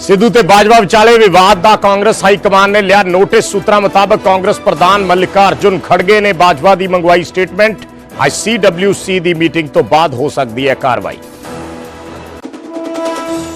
ਸਿੱਧੂ ਤੇ ਬਾਜਵਾ ਵਿਚਾਲੇ ਵਿਵਾਦ ਦਾ ਕਾਂਗਰਸ ਹਾਈ ਕਮਾਨ ਨੇ ਲਿਆ ਨੋਟਿਸ। ਸੂਤਰਾਂ ਮੁਤਾਬਕ ਕਾਂਗਰਸ ਪ੍ਰਧਾਨ ਮੱਲਿਕਾਰਜੁਨ ਖੜਗੇ ਨੇ ਬਾਜਵਾ ਦੀ ਮੰਗਵਾਈ ਸਟੇਟਮੈਂਟ। ਅੱਜ ਸੀਡਬਲਯੂਸੀ ਦੀ ਮੀਟਿੰਗ ਤੋਂ ਬਾਅਦ ਹੋ ਸਕਦੀ ਹੈ ਕਾਰਵਾਈ।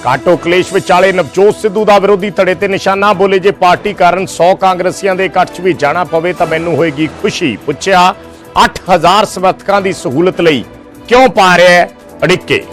ਕਾਟੋ ਕਲੇਸ਼ ਵਿਚਾਲੇ ਨਵਜੋਤ ਸਿੱਧੂ ਦਾ ਵਿਰੋਧੀ ਧੜੇ ਤੇ ਨਿਸ਼ਾਨਾ ਬੋਲੇ ਜੇ ਪਾਰਟੀ ਕਾਰਨ 100 ਕਾਂਗਰਸੀਆਂ ਦੇ ਇਕੱਠ 'ਚ ਵੀ ਜਾਣਾ ਪਵੇ ਤਾਂ ਮੈਨੂੰ ਹੋਏਗੀ ਖੁਸ਼ੀ। ਪੁੱਛਿਆ 8000 ਸਮਰਥਕਾਂ ਦੀ ਸਹੂਲਤ ਲਈ ਕਿਉਂ ਪਾ ਰਿਹਾ ਅੜਿੱਕੇ?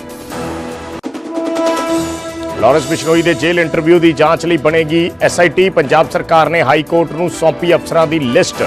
ਲਾਰੈਂਸ ਬਿਸ਼ਨੋਈ ਦੇ ਜੇਲ੍ਹ ਇੰਟਰਵਿਊ ਦੀ ਜਾਂਚ ਲਈ ਬਣੇਗੀ ਐਸਆਈਟੀ ਪੰਜਾਬ ਸਰਕਾਰ ਨੇ ਹਾਈ ਕੋਰਟ ਨੂੰ ਸੌਂਪੀ ਅਫਸਰਾਂ ਦੀ ਲਿਸਟ।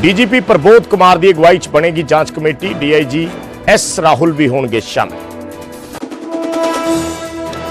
ਡੀਜੀਪੀ ਪ੍ਰਬੋਧ ਕੁਮਾਰ ਦੀ ਅਗਵਾਈ 'ਚ ਬਣੇਗੀ ਜਾਂਚ ਕਮੇਟੀ। ਡੀਆਈਜੀ ਐਸ ਰਾਹੁਲ ਵੀ ਹੋਣਗੇ ਸ਼ਾਮਿਲ।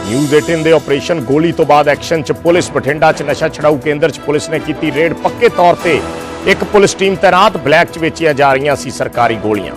ਨਿਊਜ਼ 18 ਦੇ ਆਪਰੇਸ਼ਨ ਗੋਲੀ ਤੋਂ ਬਾਅਦ ਐਕਸ਼ਨ 'ਚ ਪੁਲਿਸ। ਬਠਿੰਡਾ 'ਚ ਨਸ਼ਾ ਛਡਾਊ ਕੇਂਦਰ 'ਚ ਪੁਲਿਸ ਨੇ ਕੀਤੀ ਰੇਡ। ਪੱਕੇ ਤੌਰ ਤੇ ਇੱਕ ਪੁਲਿਸ ਟੀਮ ਤੈਨਾਤ। ਬਲੈਕ 'ਚ ਵੇਚੀਆਂ ਜਾ ਰਹੀਆਂ ਸੀ ਸਰਕਾਰੀ ਗੋਲੀਆਂ।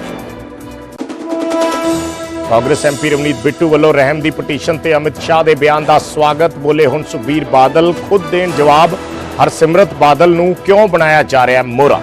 ਕਾਂਗਰਸ ਐਮਪੀ ਰਵਨੀਤ ਬਿੱਟੂ ਵੱਲੋਂ ਰਹਿਮ ਦੀ ਪਟੀਸ਼ਨ ਤੇ ਅਮਿਤ ਸ਼ਾਹ ਦੇ ਬਿਆਨ ਦਾ ਸਵਾਗਤ। ਬੋਲੇ ਹੁਣ ਸੁਖਬੀਰ ਬਾਦਲ ਖੁਦ ਦੇਣ ਜਵਾਬ। ਹਰਸਿਮਰਤ ਬਾਦਲ ਨੂੰ ਕਿਉਂ ਬਣਾਇਆ ਜਾ ਰਿਹਾ ਮੋਰਾ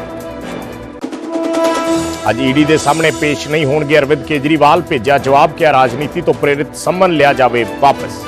ਅੱਜ ਈਡੀ ਦੇ ਸਾਹਮਣੇ ਪੇਸ਼ ਨਹੀਂ ਹੋਣਗੇ ਅਰਵਿੰਦ ਕੇਜਰੀਵਾਲ, ਭੇਜਿਆ ਜਵਾਬ ਕਿ ਰਾਜਨੀਤੀ ਤੋਂ ਪ੍ਰੇਰਿਤ ਸੰਮਨ ਲਿਆ ਜਾਵੇ ਵਾਪਸ।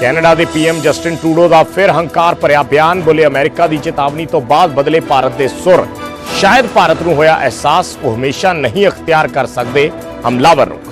ਕੈਨੇਡਾ ਦੇ ਪੀਐਮ ਜਸਟਿਨ ਟਰੂਡੋ ਦਾ ਫਿਰ ਹੰਕਾਰ ਭਰਿਆ ਬਿਆਨ। ਬੋਲੇ ਅਮਰੀਕਾ ਦੀ ਚੇਤਾਵਨੀ ਤੋਂ ਬਾਅਦ ਬਦਲੇ ਭਾਰਤ ਦੇ ਸੁਰ। ਸ਼ਾਇਦ ਭਾਰਤ ਨੂੰ ਹੋਇਆ ਅਹਿਸਾਸ, ਉਹ ਹਮੇਸ਼ਾ ਨਹੀਂ ਅਖਤਿਆਰ ਕਰ ਸਕਦੇ ਹਮਲਾਵਰ ਰੁਖ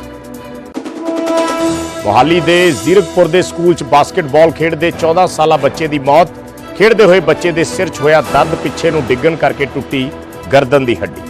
ਮੋਹਾਲੀ ਦੇ ਜ਼ੀਰਕਪੁਰ ਦੇ ਸਕੂਲ 'ਚ ਬਾਸਕਟਬਾਲ ਖੇਡਦੇ 14 ਸਾਲਾ ਬੱਚੇ ਦੀ ਮੌਤ। ਖੇਡਦੇ ਹੋਏ ਬੱਚੇ ਦੇ ਸਿਰ 'ਚ ਹੋਇਆ ਦਰਦ, ਪਿੱਛੇ ਨੂੰ ਡਿੱਗਣ ਕਰਕੇ ਟੁੱਟੀ ਗਰਦਨ ਦੀ ਹੱਡੀ।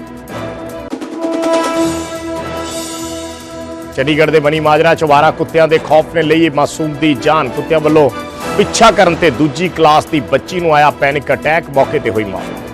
ਚੰਡੀਗੜ੍ਹ ਦੇ ਬਣੀ ਮਾਜਰਾ ਚ ਚਵਾਰਾ ਕੁੱਤਿਆਂ ਦੇ ਖੌਫ ਨੇ ਲਈ ਮਾਸੂਮ ਦੀ ਜਾਨ। ਕੁੱਤਿਆਂ ਵੱਲੋਂ ਪਿੱਛਾ ਕਰਨ ਤੇ ਦੂਜੀ ਕਲਾਸ ਦੀ ਬੱਚੀ ਨੂੰ ਆਇਆ ਪੈਨਿਕ ਅਟੈਕ, ਮੌਕੇ ਤੇ ਹੋਈ ਮੌਤ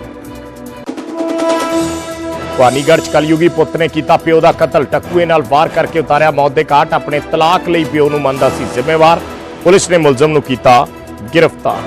ਭਵਾਨੀਗੜ੍ਹ ਚ ਕਲਯੁਗੀ ਪੁੱਤ ਨੇ ਕੀਤਾ ਪਿਓ ਦਾ ਕਤਲ। ਟੱਕੂਏ ਨਾਲ ਵਾਰ ਕਰਕੇ ਉਤਾਰਿਆ ਮੌਤ ਦੇ ਘਾਟ। ਆਪਣੇ ਤਲਾਕ ਲਈ ਪਿਓ ਨੂੰ ਮੰਨਦਾ ਸੀ ਜ਼ਿੰਮੇਵਾਰ। ਪੁਲਿਸ ਨੇ ਮੁਲਜ਼ਮ ਨੂੰ ਕੀਤਾ ਗ੍ਰਿਫਤਾਰ।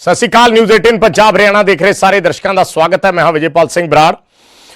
ਸਤਿ ਸ਼੍ਰੀ ਅਕਾਲ, ਨਿਊਜ਼ 18 ਪੰਜਾਬ, ਹਰਿਆਣਾ ਦੇਖ ਰਹੇ ਸਾਰੇ ਦਰਸ਼ਕਾਂ ਦਾ ਸਵਾਗਤ ਹੈ। ਮੈਂ ਹਾਂ ਵਿਜੇਪਾਲ ਸਿੰਘ ਬਰਾੜ।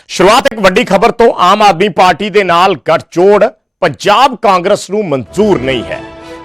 ਸ਼ੁਰੂਆਤ ਇੱਕ ਵੱਡੀ ਖਬਰ ਤੋਂ ਆਮ ਆਦਮੀ ਪਾਰਟੀ ਦੇ ਨਾਲ ਗੱਠਜੋੜ ਪੰਜਾਬ ਕਾਂਗਰਸ ਨੂੰ ਮਨਜ਼ੂਰ ਨਹੀਂ ਹੈ।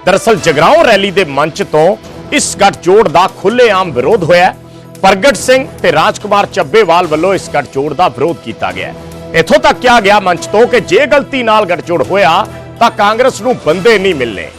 ਦਰਅਸਲ ਜਗਰਾਉਂ ਰੈਲੀ ਦੇ ਮੰਚ ਤੋਂ ਇਸ ਗੱਠਜੋੜ ਦਾ ਖੁੱਲੇਆਮ ਵਿਰੋਧ ਹੋਇਆ ਪ੍ਰਗਟ ਸਿੰਘ ਤੇ ਰਾਜਕੁਮਾਰ ਚੱਬੇਵਾਲ ਵੱਲੋਂ ਇਸ ਗੱਠਜੋੜ ਦਾ ਵਿਰੋਧ ਕੀਤਾ ਗਿਆ ਹੈ। ਤੱਕ ਕਿਹਾ ਗਿਆ ਮੰਚ ਤੋਂ ਕਿ ਜੇ ਗਲਤੀ ਨਾਲ ਗੱਠਜੋੜ ਹੋਇਆ, ਤਾਂ ਕਾਂਗਰਸ ਨੂੰ ਬੰਦੇ ਨਹੀਂ ਮਿਲਨੇ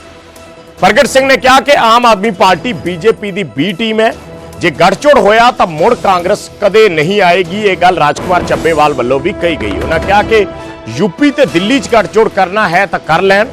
ਪ੍ਰਗਟ ਸਿੰਘ ਨੇ ਕਿਹਾ ਕਿ ਆਮ ਆਦਮੀ ਪਾਰਟੀ ਬੀਜੇਪੀ ਦੀ ਬੀ ਟੀਮ ਹੈ। ਜੇ ਗੱਠਜੋੜ ਹੋਇਆ, ਤਾਂ ਮੁੜ ਕਾਂਗਰਸ ਕਦੇ ਨਹੀਂ ਆਏਗੀ। ਇਹ ਗੱਲ ਰਾਜਕੁਮਾਰ ਚੱਬੇਵਾਲ ਵੱਲੋਂ ਵੀ ਕਹੀ ਗਈ। ਉਹਨਾਂ ਕਿਹਾ ਕਿ ਯੂਪੀ ਤੇ ਦਿੱਲੀ 'ਚ ਗੱਠਜੋੜ ਕਰਨਾ ਹੈ ਤਾਂ ਕਰ ਲੈਣ,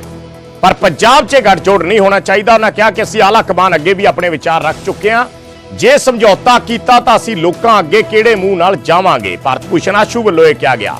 ਪਰ ਪੰਜਾਬ 'ਚ ਇਹ ਗੱਠਜੋੜ ਨਹੀਂ ਹੋਣਾ ਚਾਹੀਦਾ। ਉਹਨਾਂ ਕਿਹਾ ਕਿ ਅਸੀਂ ਆਲਾ ਕਮਾਨ ਅੱਗੇ ਵੀ ਆਪਣੇ ਵਿਚਾਰ ਰੱਖ ਚੁੱਕੇ ਹਾਂ। ਜੇ ਸਮਝੌਤਾ ਕੀਤਾ ਤਾਂ ਅਸੀਂ ਲੋਕਾਂ ਅੱਗੇ ਕਿਹੜੇ ਮੂੰਹ ਨਾਲ ਜਾਵਾਂਗੇ? ਭਾਰਤ ਭੂਸ਼ਣ ਆਸ਼ੂ ਵੱਲੋਂ ਇਹ ਕਿਹਾ ਗਿਆ।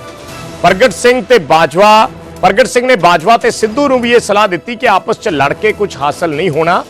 ਪ੍ਰਗਟ ਸਿੰਘ ਤੇ ਬਾਜਵਾ, ਪ੍ਰਗਟ ਸਿੰਘ ਨੇ ਬਾਜਵਾ ਤੇ ਸਿੱਧੂ ਨੂੰ ਵੀ ਇਹ ਸਲਾਹ ਦਿੱਤੀ ਕਿ ਆਪਸ 'ਚ ਲੜ ਕੇ ਕੁਝ ਹਾਸਲ ਨਹੀਂ ਹੋਣਾ।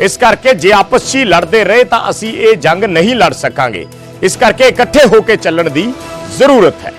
ਇਸ ਕਰਕੇ ਜੇ ਆਪਸ 'ਚ ਹੀ ਲੜਦੇ ਰਹੇ ਤਾਂ ਅਸੀਂ ਇਹ ਜੰਗ ਨਹੀਂ ਲੜ ਸਕਾਂਗੇ। ਇਸ ਕਰਕੇ ਇਕੱਠੇ ਹੋ ਕੇ ਚੱਲਣ ਦੀ ਜ਼ਰੂਰਤ ਹੈ।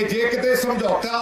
ਤੇ ਜੇ ਕਿਤੇ ਸਮਝੌਤਾ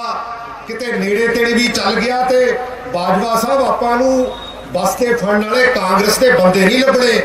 ਕਿਤੇ ਨੇੜੇ ਤੇੜੇ ਵੀ ਚੱਲ ਗਿਆ ਤੇ ਬਾਜਵਾ ਸਾਹਿਬ ਆਪਾਂ ਨੂੰ ਬਸ ਤੇ ਫੜਨ ਵਾਲੇ ਕਾਂਗਰਸ ਦੇ ਬੰਦੇ ਨਹੀਂ ਲੱਭਣੇ।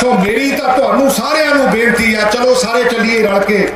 ਸੋ ਮੇਰੀ ਤਾਂ ਤੁਹਾਨੂੰ ਸਾਰਿਆਂ ਨੂੰ ਬੇਨਤੀ ਆ, ਚਲੋ ਸਾਰੇ ਚੱਲੀਏ ਰਲ ਕੇ।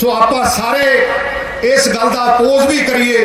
ਸੋ ਆਪਾਂ ਸਾਰੇ ਇਸ ਗੱਲ ਦਾ ਅਪੋਜ਼ ਵੀ ਕਰੀਏ,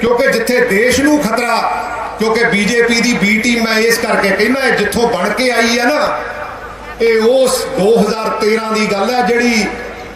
ਕਿਉਂਕਿ ਜਿੱਥੇ ਦੇਸ਼ ਨੂੰ ਖਤਰਾ, ਕਿਉਂਕਿ ਬੀਜੇਪੀ ਦੀ ਬੀ ਟੀਮ ਮੈਂ ਇਸ ਕਰਕੇ ਕਹਿੰਦਾ, ਜਿੱਥੋਂ ਬਣ ਕੇ ਆਈ ਹੈ ਨਾ ਇਹ ਉਸ 2013 ਦੀ ਗੱਲ ਹੈ ਜਿਹੜੀ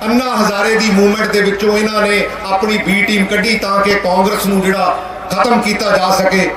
ਅੰਨਾ ਹਜ਼ਾਰੇ ਦੀ ਮੂਵਮੈਂਟ ਦੇ ਵਿੱਚੋਂ ਇਹਨਾਂ ਨੇ ਆਪਣੀ ਬੀ ਟੀਮ ਕੱਢੀ ਤਾਂ ਕਿ ਕਾਂਗਰਸ ਨੂੰ ਜਿਹੜਾ ਖਤਮ ਕੀਤਾ ਜਾ ਸਕੇ।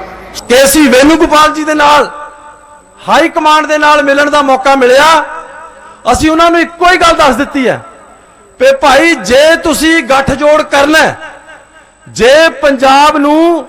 ਕੇਸੀ ਵੇਨੂਗੋਪਾਲ ਜੀ ਦੇ ਨਾਲ, ਹਾਈ ਕਮਾਂਡ ਦੇ ਨਾਲ ਮਿਲਣ ਦਾ ਮੌਕਾ ਮਿਲਿਆ। ਅਸੀਂ ਉਹਨਾਂ ਨੂੰ ਇੱਕੋ ਹੀ ਗੱਲ ਦੱਸ ਦਿੱਤੀ ਹੈ ਕਿ ਭਾਈ, ਜੇ ਤੁਸੀਂ ਗੱਠਜੋੜ ਕਰਨਾ ਜੇ ਪੰਜਾਬ ਨੂੰ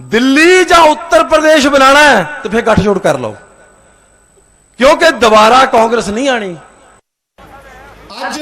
ਦਿੱਲੀ ਜਾਂ ਉੱਤਰ ਪ੍ਰਦੇਸ਼ ਬਣਾਉਣਾ ਹੈ, ਤੇ ਫਿਰ ਗੱਠਜੋੜ ਕਰ ਲਓ। ਕਿਉਂਕਿ ਦੁਬਾਰਾ ਕਾਂਗਰਸ ਨਹੀਂ ਆਣੀ। ਅੱਜ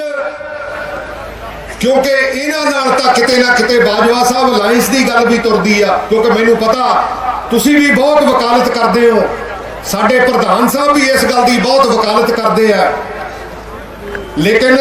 ਕਿਉਂਕਿ ਇਹਨਾਂ ਨਾਲ ਤਾਂ ਕਿਤੇ ਨਾ ਕਿਤੇ ਬਾਜਵਾ ਸਾਹਿਬ ਅਲਾਈਅੰਸ ਦੀ ਗੱਲ ਵੀ ਤੁਰਦੀ ਆ, ਕਿਉਂਕਿ ਮੈਨੂੰ ਪਤਾ ਤੁਸੀਂ ਵੀ ਬਹੁਤ ਵਕਾਲਤ ਕਰਦੇ ਹੋ। ਸਾਡੇ ਪ੍ਰਧਾਨ ਸਾਹਿਬ ਵੀ ਇਸ ਗੱਲ ਦੀ ਬਹੁਤ ਵਕਾਲਤ ਕਰਦੇ ਆ। ਲੇਕਿਨ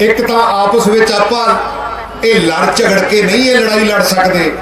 ਇੱਕ ਤਾਂ ਆਪਸ ਵਿੱਚ ਆਪਾਂ ਇਹ ਲੜ ਝਗੜ ਕੇ ਨਹੀਂ ਇਹ ਲੜਾਈ ਲੜ ਸਕਦੇ।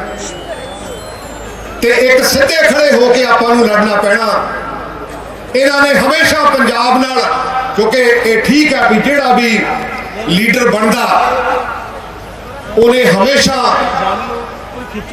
ਤੇ ਇੱਕ ਸਿੱਧੇ ਖੜੇ ਹੋ ਕੇ ਆਪਾਂ ਨੂੰ ਲੜਨਾ ਪੈਣਾ। ਇਹਨਾਂ ਨੇ ਹਮੇਸ਼ਾ ਪੰਜਾਬ ਨਾਲ, ਕਿਉਂਕਿ ਇਹ ਠੀਕ ਹੈ ਵੀ ਜਿਹੜਾ ਵੀ ਲੀਡਰ ਬਣਦਾ, ਉਹਨੇ ਹਮੇਸ਼ਾ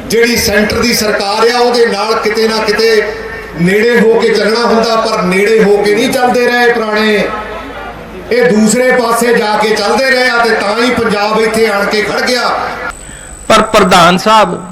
ਜਿਹੜੀ ਸੈਂਟਰ ਦੀ ਸਰਕਾਰ ਆ, ਉਹਦੇ ਨਾਲ ਕਿਤੇ ਨਾ ਕਿਤੇ ਨੇੜੇ ਹੋ ਕੇ ਚੱਲਣਾ ਹੁੰਦਾ, ਪਰ ਨੇੜੇ ਹੋ ਕੇ ਨਹੀਂ ਚੱਲਦੇ ਰਹੇ ਪੁਰਾਣੇ। ਇਹ ਦੂਸਰੇ ਪਾਸੇ ਜਾ ਕੇ ਚੱਲਦੇ ਰਹੇ ਆ ਤੇ ਤਾਂ ਹੀ ਪੰਜਾਬ ਇੱਥੇ ਆਣ ਕੇ ਖੜ ਗਿਆ। ਪਰ ਪ੍ਰਧਾਨ ਸਾਹਿਬ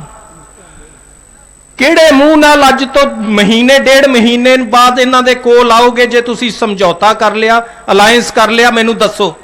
ਕਿਹੜੇ ਮੂੰਹ ਨਾਲ ਅੱਜ ਤੋਂ ਮਹੀਨੇ, ਡੇਢ ਮਹੀਨੇ ਬਾਅਦ ਇਹਨਾਂ ਦੇ ਕੋਲ ਆਓਗੇ ਜੇ ਤੁਸੀਂ ਸਮਝੌਤਾ ਕਰ ਲਿਆ ਅਲਾਈਅੰਸ ਕਰ ਲਿਆ, ਮੈਨੂੰ ਦੱਸੋ।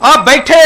ਆ ਬੈਠੇ।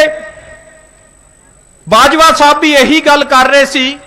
ਬਾਜਵਾ ਸਾਹਿਬ ਵੀ ਇਹੀ ਗੱਲ ਕਰ ਰਹੇ ਸੀ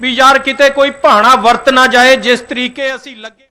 ਵੀ ਯਾਰ ਕਿਤੇ ਕੋਈ ਭਾਣਾ ਵਰਤ ਨਾ ਜਾਏ, ਜਿਸ ਤਰੀਕੇ ਅਸੀਂ ਲੱਗੇ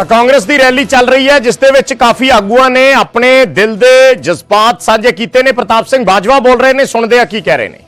ਤਾਂ ਕਾਂਗਰਸ ਦੀ ਰੈਲੀ ਚੱਲ ਰਹੀ ਹੈ, ਜਿਸ ਦੇ ਵਿੱਚ ਕਾਫੀ ਆਗੂਆਂ ਨੇ ਆਪਣੇ ਦਿਲ ਦੇ ਜਜ਼ਬਾਤ ਸਾਂਝੇ ਕੀਤੇ ਨੇ। ਪ੍ਰਤਾਪ ਸਿੰਘ ਬਾਜਵਾ ਬੋਲ ਰਹੇ ਨੇ, ਸੁਣਦੇ ਆ ਕੀ ਕਹਿ ਰਹੇ ਨੇ।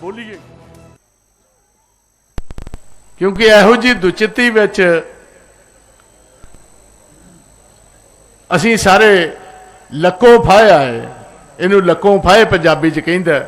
ਬੋਲੀਏ। ਕਿਉਂਕਿ ਇਹੋ ਜੀ ਦੁਚਿੱਤੀ ਵਿੱਚ ਅਸੀਂ ਸਾਰੇ ਲੱਕੋ ਫਾਇਆ ਹੈ। ਇਹਨੂੰ ਲੱਕੋ ਫਾਏ ਪੰਜਾਬੀ ਚ ਕਹਿੰਦਾ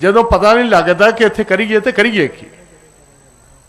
ਜਦੋਂ ਪਤਾ ਨਹੀਂ ਲੱਗਦਾ ਕਿ ਇੱਥੇ ਕਰੀਏ ਤੇ ਕਰੀਏ ਕੀ।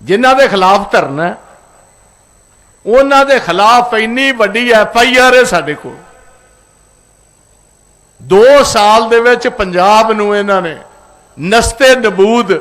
ਜਿਨ੍ਹਾਂ ਦੇ ਖਿਲਾਫ ਧਰਨਾ ਉਹਨਾਂ ਦੇ ਖਿਲਾਫ ਇੰਨੀ ਵੱਡੀ ਐਫ ਆਈ ਆਰ ਹੈ ਸਾਡੇ ਕੋਲ। 2 ਸਾਲ ਦੇ ਵਿੱਚ ਪੰਜਾਬ ਨੂੰ ਇਹਨਾਂ ਨੇ ਨਸਤੇ ਨਬੂਦ,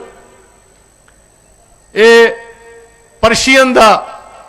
ਇਹ ਪਰਸ਼ੀਅਨ ਦਾ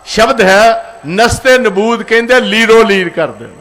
ਸ਼ਬਦ ਹੈ, ਨਸਤੇ ਨਬੂਦ ਕਹਿੰਦੇ ਲੀਰੋ ਲੀਰ ਕਰ ਦੇਣ।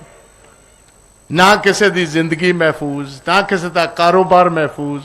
ਨਾ ਕਿਸੇ ਦੀ ਜ਼ਿੰਦਗੀ ਮਹਿਫੂਜ਼, ਨਾ ਕਿਸੇ ਦਾ ਕਾਰੋਬਾਰ ਮਹਿਫੂਜ਼।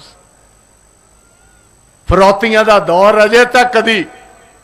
ਫਰੋਤੀਆਂ ਦਾ ਦੌਰ ਅਜੇ ਤੱਕ ਕਦੀ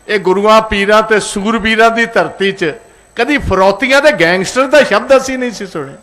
ਇਹ ਗੁਰੂਆਂ ਪੀਰਾਂ ਤੇ ਸੂਰਬੀਰਾਂ ਦੀ ਧਰਤੀ 'ਚ ਕਦੀ ਫਰੌਤੀਆਂ ਦੇ ਗੈਂਗਸਟਰ ਦਾ ਸ਼ਬਦ ਅਸੀਂ ਨਹੀਂ ਸੀ ਸੁਣਿਆ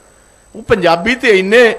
ਉਹ ਪੰਜਾਬੀ ਤੇ ਇੰਨੇ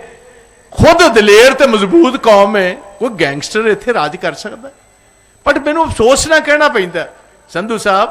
ਖੁਦ ਦਲੇਰ ਤੇ ਮਜ਼ਬੂਤ ਕੌਮ ਹੈ, ਕੋਈ ਗੈਂਗਸਟਰ ਇੱਥੇ ਰਾਜ ਕਰ ਸਕਦਾ। ਬਟ ਮੈਨੂੰ ਅਫਸੋਸ ਨਾ ਕਹਿਣਾ ਪੈਂਦਾ। ਸੰਧੂ ਸਾਹਿਬ,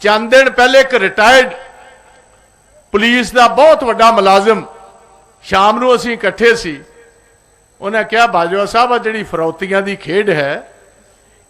ਚੰਦ ਦਿਨ ਪਹਿਲੇ ਇੱਕ ਰਿਟਾਇਰਡ ਪੁਲਿਸ ਦਾ ਬਹੁਤ ਵੱਡਾ ਮੁਲਾਜ਼ਮ ਸ਼ਾਮ ਨੂੰ ਅਸੀਂ ਇਕੱਠੇ ਸੀ। ਉਹਨੇ ਕਿਹਾ, ਬਾਜਵਾ ਸਾਹਿਬ ਆ ਜਿਹੜੀ ਫਰੌਤੀਆਂ ਦੀ ਖੇਡ ਹੈ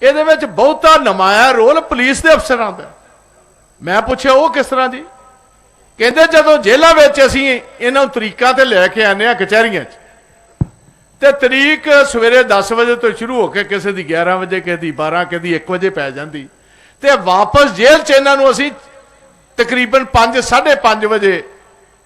ਇਹਦੇ ਵਿੱਚ ਬਹੁਤਾ ਨਮਾਇਆ ਰੋਲ ਪੁਲਿਸ ਦੇ ਅਫਸਰਾਂ ਦਾ। ਮੈਂ ਪੁੱਛਿਆ, ਉਹ ਕਿਸ ਤਰ੍ਹਾਂ ਜੀ ਕਹਿੰਦੇ, ਜਦੋਂ ਜੇਲ੍ਹਾਂ ਵਿੱਚ ਅਸੀਂ ਇਹਨਾਂ ਨੂੰ ਤਰੀਕਾਂ ਤੇ ਲੈ ਕੇ ਆਨੇ ਆ ਕਚਹਿਰੀਆਂ 'ਚ, ਤੇ ਤਰੀਕ ਸਵੇਰੇ 10 ਵਜੇ ਤੋਂ ਸ਼ੁਰੂ ਹੋ ਕੇ ਕਿਸੇ ਦੀ 11 ਵਜੇ, ਕਿਸੇ ਦੀ 12 ਕਿਸੇ ਦੀ 1 ਵਜੇ ਪੈ ਜਾਂਦੀ। ਤੇ ਵਾਪਸ ਜੇਲ੍ਹ 'ਚ ਇਹਨਾਂ ਨੂੰ ਅਸੀਂ ਤਕਰੀਬਨ 5 5:30 ਵਜੇ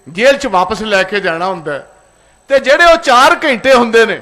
ਜੇਲ੍ਹ 'ਚ ਵਾਪਸ ਲੈ ਕੇ ਜਾਣਾ ਹੁੰਦਾ। ਹੈ। ਤੇ ਜਿਹੜੇ ਉਹ 4 ਘੰਟੇ ਹੁੰਦੇ ਨੇ,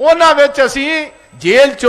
ਉਹਨਾਂ ਵਿੱਚ ਅਸੀਂ ਜੇਲ੍ਹ 'ਚ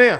ਆ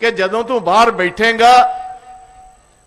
ਕਿ ਜਦੋਂ ਤੂੰ ਬਾਹਰ ਬੈਠੇਗਾ,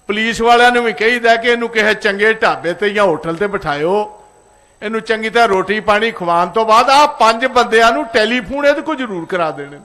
ਪੁਲਿਸ ਵਾਲਿਆਂ ਨੂੰ ਵੀ ਕਹੀਦਾ ਕਿ ਇਹਨੂੰ ਕਿਸੇ ਚੰਗੇ ਢਾਬੇ ਤੇ ਜਾਂ ਹੋਟਲ ਤੇ ਬਿਠਾਇਓ। ਇਹਨੂੰ ਚੰਗੀ ਤਰ੍ਹਾਂ ਰੋਟੀ ਪਾਣੀ ਖਵਾਉਣ ਤੋਂ ਬਾਅਦ ਆ ਪੰਜ ਬੰਦਿਆਂ ਨੂੰ ਟੈਲੀਫੋਨ ਇਹਦੇ ਕੋਲ ਜ਼ਰੂਰ ਕਰਾ ਦੇਣੇ।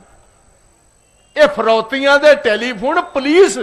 ਇਹ ਫਰੌਤੀਆਂ ਦੇ ਟੈਲੀਫੋਨ ਪੁਲਿਸ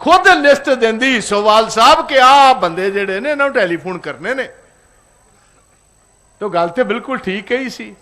ਖੁਦ ਲਿਸਟ ਦਿੰਦੀ। ਸੋਵਾਲ ਸਾਹਿਬ ਕਿ ਆ ਬੰਦੇ ਜਿਹੜੇ ਨੇ, ਇਹਨਾਂ ਨੂੰ ਟੈਲੀਫੋਨ ਕਰਨੇ ਨੇ। ਤਾਂ ਗੱਲ ਤੇ ਬਿਲਕੁਲ ਠੀਕ ਹੀ ਸੀ।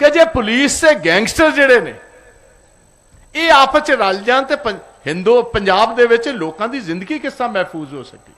ਕਿ ਜੇ ਪੁਲਿਸ ਤੇ ਗੈਂਗਸਟਰ ਜਿਹੜੇ ਨੇ ਇਹ ਆਪਸ ਚ ਰਲ ਜਾਣ ਤੇ ਪੰ- ਹਿੰਦੂ ਪੰਜਾਬ ਦੇ ਵਿੱਚ ਲੋਕਾਂ ਦੀ ਜ਼ਿੰਦਗੀ ਕਿਸ ਤਰ੍ਹਾਂ ਮਹਿਫੂਜ਼ ਹੋ ਸਕੇ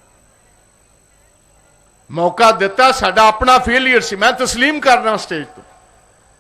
ਮੌਕਾ ਦਿੱਤਾ ਸਾਡਾ ਆਪਣਾ ਫੇਲਿਅਰ ਸੀ ਮੈਂ تسلیم ਕਰਨਾ ਸਟੇਜ ਤੋਂ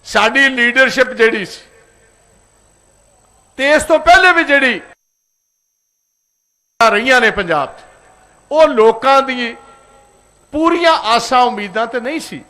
ਸਾਡੀ ਲੀਡਰਸ਼ਿਪ ਜਿਹੜੀ ਸੀ ਤੇ ਇਸ ਤੋਂ ਪਹਿਲੇ ਵੀ ਜਿਹੜੀ ਰਹੀਆਂ ਨੇ ਪੰਜਾਬ 'ਚ ਉਹ ਲੋਕਾਂ ਦੀ ਪੂਰੀਆਂ ਆਸਾਂ ਉਮੀਦਾਂ ਤੇ ਨਹੀਂ ਸੀ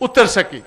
ਉਤਰ ਸਕੀ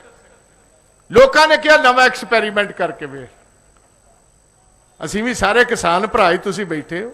ਲੋਕਾਂ ਨੇ ਕਿਹਾ ਨਵਾਂ ਐਕਸਪੈਰੀਮੈਂਟ ਕਰਕੇ ਵੇਖ। ਅਸੀਂ ਵੀ ਸਾਰੇ ਕਿਸਾਨ ਭਰਾ ਹੀ ਤੁਸੀਂ ਬੈਠੇ ਹੋ।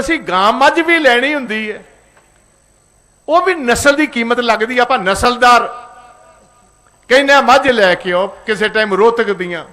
ਅਸੀਂ ਗਾਂ ਮੱਝ ਵੀ ਲੈਣੀ ਹੁੰਦੀ ਹੈ। ਉਹ ਵੀ ਨਸਲ ਦੀ ਕੀਮਤ ਲੱਗਦੀ ਆ, ਆਪਾਂ ਨਸਲਦਾਰ। ਕਹਿੰਦੇ ਆ ਮੱਝ ਲੈ ਕੇ ਆਓ ਕਿਸੇ ਟਾਈਮ ਰੋਹਤਕ ਦੀਆਂ।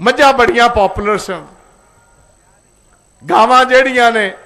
ਮੱਝਾਂ ਬੜੀਆਂ ਪਪੂਲਰ ਸਨ। ਗਾਵਾਂ ਜਿਹੜੀਆਂ ਨੇ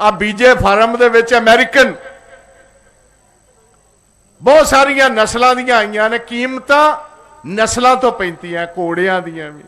ਆ ਬੀਜੇ ਫਾਰਮ ਦੇ ਵਿੱਚ ਅਮਰੀਕਨ ਬਹੁਤ ਸਾਰੀਆਂ ਨਸਲਾਂ ਦੀਆਂ ਆਈਆਂ ਨੇ, ਕੀਮਤਾਂ ਨਸਲਾਂ ਤੋਂ ਪੈਂਦੀਆਂ ਕੋੜਿਆਂ ਦੀਆਂ ਵੀ,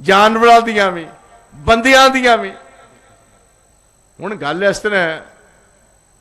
ਜਾਨਵਰਾਂ ਦੀਆਂ ਵੀ, ਬੰਦਿਆਂ ਦੀਆਂ ਵੀ। ਹੁਣ ਗੱਲ ਇਸ ਤਰ੍ਹਾਂ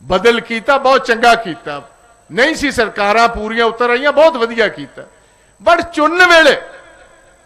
ਬਦਲ ਕੀਤਾ, ਬਹੁਤ ਚੰਗਾ ਕੀਤਾ। ਨਹੀਂ ਸੀ ਸਰਕਾਰਾਂ ਪੂਰੀਆਂ ਉਤਰ ਆਈਆਂ, ਬਹੁਤ ਵਧੀਆ ਕੀਤਾ। ਬਟ ਚੁਣਨ ਵੇਲੇ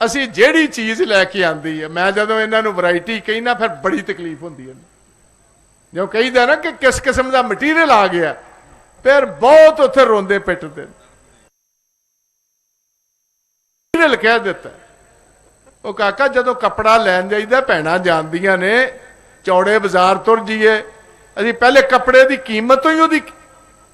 ਅਸੀਂ ਜਿਹੜੀ ਚੀਜ਼ ਲੈ ਕੇ ਆਂਦੀ ਹੈ, ਮੈਂ ਜਦੋਂ ਇਹਨਾਂ ਨੂੰ ਵੈਰਾਈਟੀ ਕਹਿਣਾ ਫਿਰ ਬੜੀ ਤਕਲੀਫ ਹੁੰਦੀ ਹੈ। ਜੋ ਕਹੀਦਾ ਨਾ ਕਿ ਕਿਸ ਕਿਸਮ ਦਾ ਮਟੀਰੀਅਲ ਆ ਗਿਆ ਫਿਰ ਬਹੁਤ ਉੱਥੇ ਰੋਂਦੇ ਪਿੱਟਦੇ ਨੇ ਕਹਿ ਦਿੱਤਾ। ਉਹ ਕਾਕਾ, ਜਦੋਂ ਕੱਪੜਾ ਲੈਣ ਜਾਈਦਾ, ਭੈਣਾਂ ਜਾਂਦੀਆਂ ਨੇ, ਚੌੜੇ ਬਾਜ਼ਾਰ ਤੁਰ ਜੀਏ ਅਸੀਂ ਪਹਿਲੇ ਕੱਪੜੇ ਦੀ ਕੀਮਤ ਤੋਂ ਹੀ ਉਹਦੀ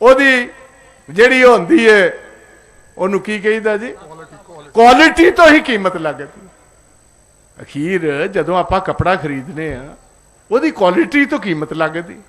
ਉਹਦੀ ਜਿਹੜੀ ਹੁੰਦੀ ਏ, ਉਹਨੂੰ ਕੀ ਕਹੀਦਾ ਜੀ? ਕੁਆਲਿਟੀ ਤੋਂ ਹੀ ਕੀਮਤ ਲੱਗਦੀ। ਅਖੀਰ ਜਦੋਂ ਆਪਾਂ ਕੱਪੜਾ ਖਰੀਦਨੇ ਆ, ਉਹਦੀ ਕੁਆਲਿਟੀ ਤੋਂ ਕੀਮਤ ਲੱਗਦੀ।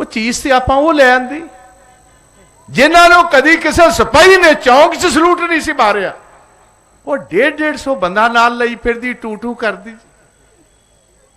ਉਹ ਚੀਜ਼ ਤੇ ਆਪਾਂ ਉਹ ਲੈ ਆਂਦੀ। ਜਿਨ੍ਹਾਂ ਨੂੰ ਕਦੀ ਕਿਸੇ ਸਿਪਾਹੀ ਨੇ ਚੌਂਕ 'ਚ ਸਲੂਟ ਨਹੀਂ ਸੀ ਮਾਰਿਆ, ਉਹ 1.5 150 ਬੰਦਾ ਨਾਲ ਲਈ ਫਿਰਦੀ, ਟੂ ਟੂ ਕਰਦੀ।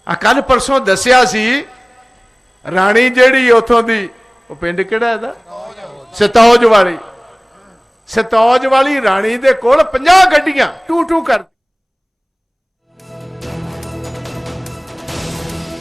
ਆ ਕੱਲ ਪਰਸੋਂ ਦੱਸਿਆ ਸੀ, ਰਾਣੀ ਜਿਹੜੀ ਉਥੋਂ ਦੀ, ਉਹ ਪਿੰਡ ਕਿਹੜਾ ਇਹਦਾ? ਸਤੌਜ ਵਾਲੀ। ਸਤੌਜ ਵਾਲੀ ਰਾਣੀ ਦੇ ਕੋਲ 50 ਗੱਡੀਆਂ, ਟੂ ਟੂ ਕਰਦੀ।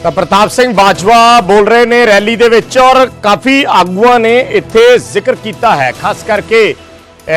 ਤਾਂ ਪ੍ਰਤਾਪ ਸਿੰਘ ਬਾਜਵਾ ਬੋਲ ਰਹੇ ਨੇ ਰੈਲੀ ਦੇ ਵਿੱਚ ਔਰ ਕਾਫੀ ਆਗੂਆਂ ਨੇ ਇੱਥੇ ਜ਼ਿਕਰ ਕੀਤਾ ਹੈ। ਖਾਸ ਕਰਕੇ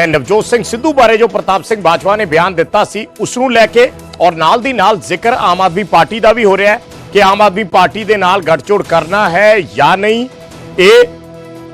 ਨਵਜੋਤ ਸਿੰਘ ਸਿੱਧੂ ਬਾਰੇ ਜੋ ਪ੍ਰਤਾਪ ਸਿੰਘ ਬਾਜਵਾ ਨੇ ਬਿਆਨ ਦਿੱਤਾ ਸੀ, ਉਸ ਨੂੰ ਲੈ ਕੇ ਔਰ ਨਾਲ ਦੀ ਨਾਲ ਜ਼ਿਕਰ ਆਮ ਆਦਮੀ ਪਾਰਟੀ ਦਾ ਵੀ ਹੋ ਰਿਹਾ ਹੈ ਕਿ ਆਮ ਆਦਮੀ ਪਾਰਟੀ ਦੇ ਨਾਲ ਗੱਠਜੋੜ ਕਰਨਾ ਹੈ ਜਾਂ ਨਹੀਂ। ਇਹ,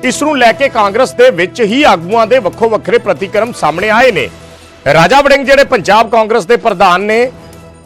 ਇਸ ਨੂੰ ਲੈ ਕੇ ਕਾਂਗਰਸ ਦੇ ਵਿੱਚ ਹੀ ਆਗੂਆਂ ਦੇ ਵੱਖੋ ਵੱਖਰੇ ਪ੍ਰਤੀਕਰਮ ਸਾਹਮਣੇ ਆਏ ਨੇ। ਰਾਜਾ ਵੜਿੰਗ ਜਿਹੜੇ ਪੰਜਾਬ ਕਾਂਗਰਸ ਦੇ ਪ੍ਰਧਾਨ ਨੇ,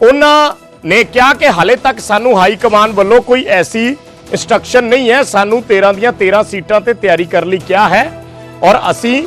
ਉਹਨਾਂ ਨੇ ਕਿਹਾ ਕਿ ਹਾਲੇ ਤੱਕ ਸਾਨੂੰ ਹਾਈ ਕਮਾਨ ਵੱਲੋਂ ਕੋਈ ਐਸੀ ਇੰਸਟਰਕਸ਼ਨ ਨਹੀਂ ਹੈ। ਸਾਨੂੰ 13 ਦੀਆਂ 13 ਸੀਟਾਂ ਤੇ ਤਿਆਰੀ ਕਰਨ ਲਈ ਕਿਹਾ ਹੈ ਔਰ ਅਸੀਂ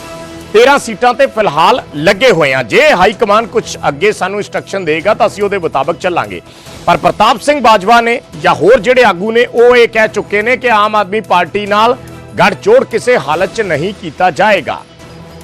13 ਸੀਟਾਂ ਤੇ ਫਿਲਹਾਲ ਲੱਗੇ ਹੋਏ ਹਾਂ। ਜੇ ਹਾਈ ਕਮਾਨ ਕੁਝ ਅੱਗੇ ਸਾਨੂੰ ਇੰਸਟਰਕਸ਼ਨ ਦੇਗਾ ਤਾਂ ਅਸੀਂ ਉਹਦੇ ਮੁਤਾਬਕ ਚੱਲਾਂਗੇ। ਪਰ ਪ੍ਰਤਾਪ ਸਿੰਘ ਬਾਜਵਾ ਨੇ ਜਾਂ ਹੋਰ ਜਿਹੜੇ ਆਗੂ ਨੇ, ਉਹ ਇਹ ਕਹਿ ਚੁੱਕੇ ਨੇ ਕਿ ਆਮ ਆਦਮੀ ਪਾਰਟੀ ਨਾਲ ਗੱਠਜੋੜ ਕਿਸੇ ਹਾਲਤ 'ਚ ਨਹੀਂ ਕੀਤਾ ਜਾਏਗਾ।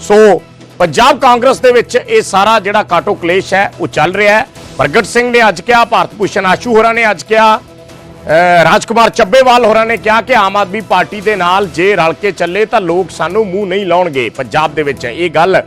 ਸੋ ਪੰਜਾਬ ਕਾਂਗਰਸ ਦੇ ਵਿੱਚ ਇਹ ਸਾਰਾ ਜਿਹੜਾ ਕਾਟੋ ਕਲੇਸ਼ ਹੈ, ਉਹ ਚੱਲ ਰਿਹਾ ਹੈ। ਪ੍ਰਗਟ ਸਿੰਘ ਨੇ ਅੱਜ ਕਿਹਾ, ਭਾਰਤ ਭੂਸ਼ਣ ਆਸ਼ੂ ਹੋਰਾਂ ਨੇ ਅੱਜ ਕਿਹਾ, ਅਹ, ਰਾਜਕੁਮਾਰ ਚੱਬੇਵਾਲ ਹੋਰਾਂ ਨੇ ਕਿਹਾ ਕਿ ਆਮ ਆਦਮੀ ਪਾਰਟੀ ਦੇ ਨਾਲ ਜੇ ਰਲ ਕੇ ਚੱਲੇ ਤਾਂ ਲੋਕ ਸਾਨੂੰ ਮੂੰਹ ਨਹੀਂ ਲਾਉਣਗੇ। ਪੰਜਾਬ ਦੇ ਵਿੱਚ ਇਹ ਗੱਲ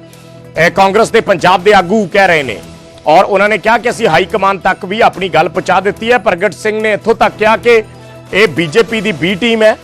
ਕਾਂਗਰਸ ਦੇ ਪੰਜਾਬ ਦੇ ਆਗੂ ਕਹਿ ਰਹੇ ਨੇ। ਔਰ ਉਹਨਾਂ ਨੇ ਕਿਹਾ ਕਿ ਅਸੀਂ ਹਾਈ ਕਮਾਨ ਤੱਕ ਵੀ ਆਪਣੀ ਗੱਲ ਪਹੁੰਚਾ ਦਿੱਤੀ ਹੈ। ਪ੍ਰਗਟ ਸਿੰਘ ਨੇ ਇੱਥੋਂ ਤੱਕ ਕਿਹਾ ਕਿ ਇਹ ਬੀਜੇਪੀ ਦੀ ਬੀ ਟੀਮ ਹੈ।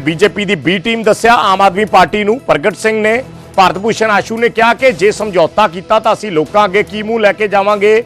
ਬੀਜੇਪੀ ਦੀ ਬੀ ਟੀਮ ਦੱਸਿਆ ਆਮ ਆਦਮੀ ਪਾਰਟੀ ਨੂੰ। ਪ੍ਰਗਟ ਸਿੰਘ ਨੇ, ਭਾਰਤ ਭੂਸ਼ਣ ਆਸ਼ੂ ਨੇ ਕਿਹਾ ਕਿ ਜੇ ਸਮਝੌਤਾ ਕੀਤਾ ਤਾਂ ਅਸੀਂ ਲੋਕਾਂ ਅੱਗੇ ਕੀ ਮੂੰਹ ਲੈ ਕੇ ਜਾਵਾਂਗੇ।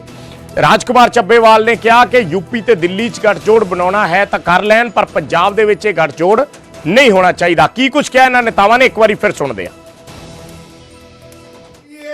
ਰਾਜਕੁਮਾਰ ਚੱਬੇਵਾਲ ਨੇ ਕਿਹਾ ਕਿ ਯੂਪੀ ਤੇ ਦਿੱਲੀ 'ਚ ਗੱਠਜੋੜ ਬਣਾਉਣਾ ਹੈ ਤਾਂ ਕਰ ਲੈਣ, ਪਰ ਪੰਜਾਬ ਦੇ ਵਿੱਚ ਇਹ ਗੱਠਜੋੜ ਨਹੀਂ ਹੋਣਾ ਚਾਹੀਦਾ। ਕੀ ਕੁਝ ਕਿਹਾ ਇਹਨਾਂ ਨੇਤਾਵਾਂ ਨੇ ਇੱਕ ਵਾਰੀ ਫਿਰ ਸੁਣਦੇ ਹਾਂ।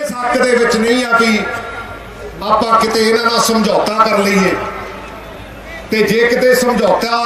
ਇਸ ਹੱਕ ਦੇ ਵਿੱਚ ਨਹੀਂ ਆ ਕਿ ਆਪਾਂ ਕਿਤੇ ਇਹਨਾਂ ਨਾਲ ਸਮਝੌਤਾ ਕਰ ਲਈਏ। ਤੇ ਜੇ ਕਿਤੇ ਸਮਝੌਤਾ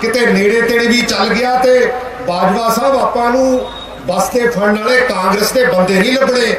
ਕਿਤੇ ਨੇੜੇ ਤੇੜੇ ਵੀ ਚੱਲ ਗਿਆ ਤੇ ਬਾਜਵਾ ਸਾਹਿਬ ਆਪਾਂ ਨੂੰ ਬਸ ਤੇ ਫੜਨ ਵਾਲੇ ਕਾਂਗਰਸ ਦੇ ਬੰਦੇ ਨਹੀਂ ਲੱਭਣੇ।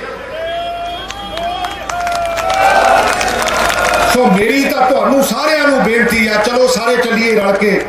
ਸੋ ਮੇਰੀ ਤਾਂ ਤੁਹਾਨੂੰ ਸਾਰਿਆਂ ਨੂੰ ਬੇਨਤੀ ਆ, ਚਲੋ ਸਾਰੇ ਚੱਲੀਏ ਰਲ ਕੇ।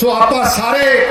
ਸੋ ਆਪਾਂ ਸਾਰੇ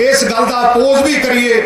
ਇਸ ਗੱਲ ਦਾ ਅਪੋਜ਼ ਵੀ ਕਰੀਏ,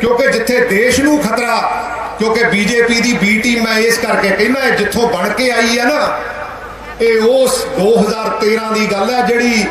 ਕਿਉਂਕਿ ਜਿੱਥੇ ਦੇਸ਼ ਨੂੰ ਖਤਰਾ, ਕਿਉਂਕਿ ਬੀਜੇਪੀ ਦੀ ਬੀ ਟੀਮ ਮੈਂ ਇਸ ਕਰਕੇ ਕਹਿੰਦਾ ਇਹ ਜਿੱਥੋਂ ਬਣ ਕੇ ਆਈ ਹੈ ਨਾ, ਇਹ ਉਸ 2013 ਦੀ ਗੱਲ ਹੈ ਜਿਹੜੀ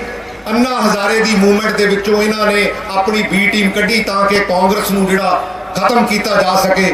ਅੰਨਾ ਹਜ਼ਾਰੇ ਦੀ ਮੂਵਮੈਂਟ ਦੇ ਵਿੱਚੋਂ ਇਹਨਾਂ ਨੇ ਆਪਣੀ ਬੀ ਟੀਮ ਕੱਢੀ ਤਾਂ ਕਿ ਕਾਂਗਰਸ ਨੂੰ ਜਿਹੜਾ ਖਤਮ ਕੀਤਾ ਜਾ ਸਕੇ।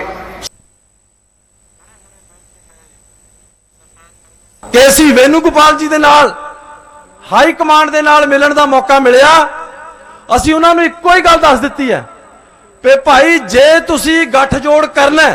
ਕੇਸੀ ਵੇਨੂਗੋਪਾਲ ਜੀ ਦੇ ਨਾਲ, ਹਾਈ ਕਮਾਂਡ ਦੇ ਨਾਲ ਮਿਲਣ ਦਾ ਮੌਕਾ ਮਿਲਿਆ। ਅਸੀਂ ਉਹਨਾਂ ਨੂੰ ਇੱਕੋ ਹੀ ਗੱਲ ਦੱਸ ਦਿੱਤੀ ਹੈ ਕਿ ਭਾਈ, ਜੇ ਤੁਸੀਂ ਗੱਠਜੋੜ ਕਰਨਾ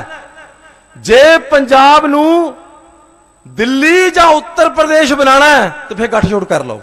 ਜੇ ਪੰਜਾਬ ਨੂੰ ਦਿੱਲੀ ਜਾਂ ਉੱਤਰ ਪ੍ਰਦੇਸ਼ ਬਣਾਉਣਾ ਹੈ, ਤੇ ਫਿਰ ਗੱਠਜੋੜ ਕਰ ਲਓ।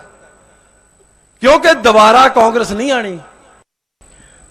ਕਿਉਂਕਿ ਦੁਬਾਰਾ ਕਾਂਗਰਸ ਨਹੀਂ ਆਣੀ।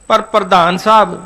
ਪਰ ਪ੍ਰਧਾਨ ਸਾਹਿਬ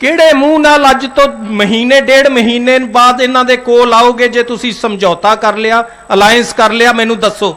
ਕਿਹੜੇ ਮੂੰਹ ਨਾਲ ਅੱਜ ਤੋਂ ਮਹੀਨੇ, ਡੇਢ ਮਹੀਨੇ ਬਾਅਦ ਇਹਨਾਂ ਦੇ ਕੋਲ ਆਓਗੇ ਜੇ ਤੁਸੀਂ ਸਮਝੌਤਾ ਕਰ ਲਿਆ ਅਲਾਈਅੰਸ ਕਰ ਲਿਆ, ਮੈਨੂੰ ਦੱਸੋ।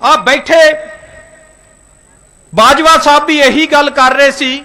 ਆ ਬੈਠੇ। ਬਾਜਵਾ ਸਾਹਿਬ ਵੀ ਇਹੀ ਗੱਲ ਕਰ ਰਹੇ ਸੀ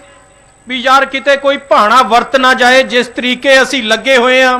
ਵੀ ਯਾਰ ਕਿਤੇ ਕੋਈ ਭਾਣਾ ਵਰਤ ਨਾ ਜਾਏ, ਜਿਸ ਤਰੀਕੇ ਅਸੀਂ ਲੱਗੇ ਹੋਏ ਆ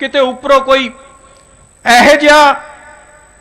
ਕਿਤੇ ਉੱਪਰੋਂ ਕੋਈ ਇਹੋ ਜਿਹਾ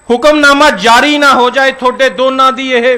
ਹੁਕਮਨਾਮਾ ਜਾਰੀ ਨਾ ਹੋ ਜਾਏ ਤੁਹਾਡੇ ਦੋਨਾਂ ਦੀ ਇਹ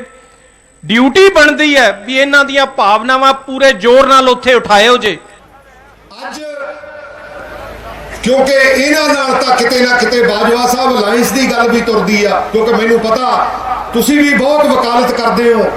ਡਿਊਟੀ ਬਣਦੀ ਹੈ ਵੀ ਇਹਨਾਂ ਦੀਆਂ ਭਾਵਨਾਵਾਂ ਪੂਰੇ ਜ਼ੋਰ ਨਾਲ ਉੱਥੇ ਉਠਾਇਓ ਜੇ। ਅੱਜ ਕਿਉਂਕਿ ਇਹਨਾਂ ਨਾਲ ਤਾਂ ਕਿਤੇ ਨਾ ਕਿਤੇ ਬਾਜਵਾ ਸਾਹਿਬ ਅਲਾਈਅੰਸ ਦੀ ਗੱਲ ਵੀ ਤੁਰਦੀ ਆ, ਕਿਉਂਕਿ ਮੈਨੂੰ ਪਤਾ ਤੁਸੀਂ ਵੀ ਬਹੁਤ ਵਕਾਲਤ ਕਰਦੇ ਹੋ।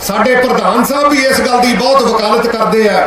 ਸਾਡੇ ਪ੍ਰਧਾਨ ਸਾਹਿਬ ਵੀ ਇਸ ਗੱਲ ਦੀ ਬਹੁਤ ਵਕਾਲਤ ਕਰਦੇ ਆ।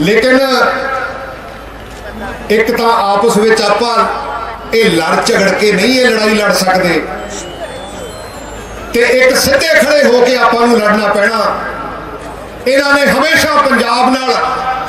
ਲੇਕਿਨ ਇੱਕ ਤਾਂ ਆਪਸ ਵਿੱਚ ਆਪਾਂ ਇਹ ਲੜ ਝਗੜ ਕੇ ਨਹੀਂ ਇਹ ਲੜਾਈ ਲੜ ਸਕਦੇ। ਤੇ ਇੱਕ ਸਿੱਧੇ ਖੜੇ ਹੋ ਕੇ ਆਪਾਂ ਨੂੰ ਲੜਨਾ ਪੈਣਾ। ਇਹਨਾਂ ਨੇ ਹਮੇਸ਼ਾ ਪੰਜਾਬ ਨਾਲ,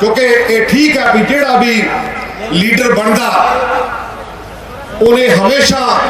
ਕਿਉਂਕਿ ਇਹ ਠੀਕ ਹੈ ਵੀ ਜਿਹੜਾ ਵੀ ਲੀਡਰ ਬਣਦਾ, ਉਹਨੇ ਹਮੇਸ਼ਾ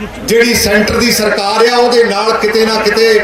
ਜਿਹੜੀ ਸੈਂਟਰ ਦੀ ਸਰਕਾਰ ਆ, ਉਹਦੇ ਨਾਲ ਕਿਤੇ ਨਾ ਕਿਤੇ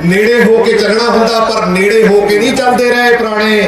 ਨੇੜੇ ਹੋ ਕੇ ਚੱਲਣਾ ਹੁੰਦਾ, ਪਰ ਨੇੜੇ ਹੋ ਕੇ ਨਹੀਂ ਚੱਲਦੇ ਰਹੇ ਪੁਰਾਣੇ।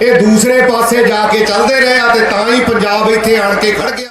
ਇਹ ਦੂਸਰੇ ਪਾਸੇ ਜਾ ਕੇ ਚੱਲਦੇ ਰਹੇ ਆ ਤੇ ਤਾਂ ਹੀ ਪੰਜਾਬ ਇੱਥੇ ਆਣ ਕੇ ਖੜ ਗਿਆ।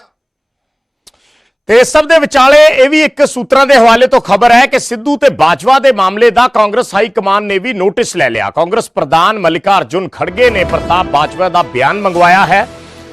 ਤੇ ਇਸ ਸਭ ਦੇ ਵਿਚਾਲੇ ਇਹ ਵੀ ਇੱਕ ਸੂਤਰਾਂ ਦੇ ਹਵਾਲੇ ਤੋਂ ਖਬਰ ਹੈ ਕਿ ਸਿੱਧੂ ਤੇ ਬਾਜਵਾ ਦੇ ਮਾਮਲੇ ਦਾ ਕਾਂਗਰਸ ਹਾਈ ਕਮਾਨ ਨੇ ਵੀ ਨੋਟਿਸ ਲੈ ਲਿਆ। ਕਾਂਗਰਸ ਪ੍ਰਧਾਨ ਮਲਿਕਾ ਅਰਜੁਨ ਖੜਗੇ ਨੇ ਪ੍ਰਤਾਪ ਬਾਜਵਾ ਦਾ ਬਿਆਨ ਮੰਗਵਾਇਆ ਹੈ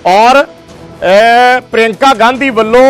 ਔਰ ਅਹ, ਪ੍ਰਿਯੰਕਾ ਗਾਂਧੀ ਵੱਲੋਂ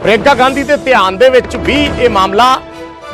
ਪ੍ਰਿਯੰਕਾ ਗਾਂਧੀ ਦੇ ਧਿਆਨ ਦੇ ਵਿੱਚ ਵੀ ਇਹ ਮਾਮਲਾ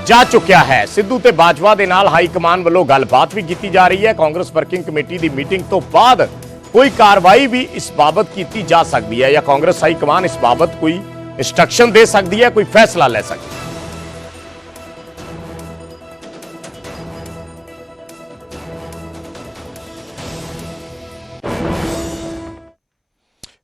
ਜਾ ਚੁੱਕਿਆ ਹੈ। ਸਿੱਧੂ ਤੇ ਬਾਜਵਾ ਦੇ ਨਾਲ ਹਾਈ ਕਮਾਨ ਵੱਲੋਂ ਗੱਲਬਾਤ ਵੀ ਕੀਤੀ ਜਾ ਰਹੀ ਹੈ। ਕਾਂਗਰਸ ਵਰਕਿੰਗ ਕਮੇਟੀ ਦੀ ਮੀਟਿੰਗ ਤੋਂ ਬਾਅਦ ਕੋਈ ਕਾਰਵਾਈ ਵੀ ਇਸ ਬਾਬਤ ਕੀਤੀ ਜਾ ਸਕਦੀ ਹੈ ਜਾਂ ਕਾਂਗਰਸ ਹਾਈ ਕਮਾਨ ਇਸ ਬਾਬਤ ਕੋਈ ਇੰਸਟਰਕਸ਼ਨ ਦੇ ਸਕਦੀ ਹੈ, ਕੋਈ ਫੈਸਲਾ ਲੈ ਸਕਦੀ ਹੈ।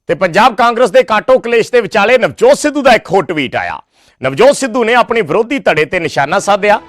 ਤੇ ਪੰਜਾਬ ਕਾਂਗਰਸ ਦੇ ਕਾਟੋ ਕਲੇਸ਼ ਦੇ ਵਿਚਾਲੇ ਨਵਜੋਤ ਸਿੱਧੂ ਦਾ ਇੱਕ ਹੋਰ ਟਵੀਟ ਆਇਆ। ਨਵਜੋਤ ਸਿੱਧੂ ਨੇ ਆਪਣੇ ਵਿਰੋਧੀ ਧੜੇ ਤੇ ਨਿਸ਼ਾਨਾ ਸਾਧਿਆ।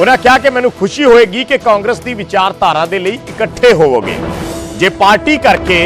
ਉਹਨਾਂ ਕਿਹਾ ਕਿ ਮੈਨੂੰ ਖੁਸ਼ੀ ਹੋਏਗੀ ਕਿ ਕਾਂਗਰਸ ਦੀ ਵਿਚਾਰਧਾਰਾ ਦੇ ਲਈ ਇਕੱਠੇ ਹੋਵੋਗੇ। ਜੇ ਪਾਰਟੀ ਕਰਕੇ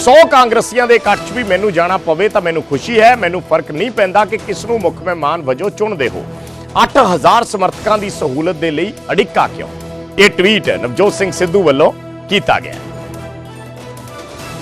100 ਕਾਂਗਰਸੀਆਂ ਦੇ ਇਕੱਠ 'ਚ ਵੀ ਮੈਨੂੰ ਜਾਣਾ ਪਵੇ ਤਾਂ ਮੈਨੂੰ ਖੁਸ਼ੀ ਹੈ, ਮੈਨੂੰ ਫ਼ਰਕ ਨਹੀਂ ਪੈਂਦਾ ਕਿ ਕਿਸ ਨੂੰ ਮੁੱਖ ਮਹਿਮਾਨ ਵਜੋਂ ਚੁਣਦੇ ਹੋ। 8000 ਸਮਰਥਕਾਂ ਦੀ ਸਹੂਲਤ ਦੇ ਲਈ ਅੜਿੱਕਾ ਕਿਉਂ? ਇਹ ਟਵੀਟ ਨਵਜੋਤ ਸਿੰਘ ਸਿੱਧੂ ਵੱਲੋਂ ਕੀਤਾ ਗਿਆ।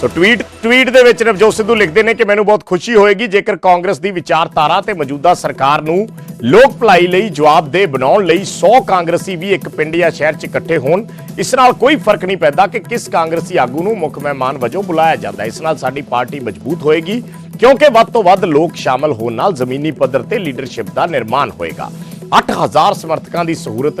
ਸੋ ਟਵੀਟ ਟਵੀਟ ਦੇ ਵਿੱਚ ਨਵਜੋਤ ਸਿੱਧੂ ਲਿਖਦੇ ਨੇ ਕਿ ਮੈਨੂੰ ਬਹੁਤ ਖੁਸ਼ੀ ਹੋਏਗੀ ਜੇਕਰ ਕਾਂਗਰਸ ਦੀ ਵਿਚਾਰਧਾਰਾ ਤੇ ਮੌਜੂਦਾ ਸਰਕਾਰ ਨੂੰ ਲੋਕ ਭਲਾਈ ਲਈ ਜਵਾਬਦੇਹ ਬਣਾਉਣ ਲਈ 100 ਕਾਂਗਰਸੀ ਵੀ ਇੱਕ ਪਿੰਡ ਜਾਂ ਸ਼ਹਿਰ 'ਚ ਇਕੱਠੇ ਹੋਣ। ਇਸ ਨਾਲ ਕੋਈ ਫ਼ਰਕ ਨਹੀਂ ਪੈਂਦਾ ਕਿ ਕਿਸ ਕਾਂਗਰਸੀ ਆਗੂ ਨੂੰ ਮੁੱਖ ਮਹਿਮਾਨ ਵਜੋਂ ਬੁਲਾਇਆ ਜਾਂਦਾ ਇਸ ਨਾਲ ਸਾਡੀ ਪਾਰਟੀ ਮਜ਼ਬੂਤ ਹੋਏਗੀ, ਕਿਉਂਕਿ ਵੱਧ ਤੋਂ ਵੱਧ ਲੋਕ ਸ਼ਾਮਲ ਹੋਣ ਨਾਲ ਜ਼ਮੀਨੀ ਪੱਧਰ ਤੇ ਲੀਡਰਸ਼ਿਪ ਦਾ ਨਿਰਮਾਣ ਹੋਏਗਾ। 8000 ਸਮਰਥਕਾਂ ਦੀ ਸਹੂਲਤ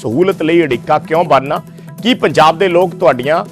ਸਹੂਲਤ ਲਈ ਅੜਿੱਕਾ ਕਿਉਂ ਬਣਨਾ? ਕੀ ਪੰਜਾਬ ਦੇ ਲੋਕ ਤੁਹਾਡੀਆਂ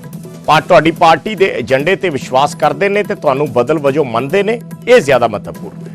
ਪਾ ਤੁਹਾਡੀ ਪਾਰਟੀ ਦੇ ਏਜੰਡੇ ਤੇ ਵਿਸ਼ਵਾਸ ਕਰਦੇ ਨੇ ਤੇ ਤੁਹਾਨੂੰ ਬਦਲ ਵਜੋਂ ਮੰਨਦੇ ਨੇ, ਇਹ ਜ਼ਿਆਦਾ ਮਹੱਤਵਪੂਰਨ ਹੈ।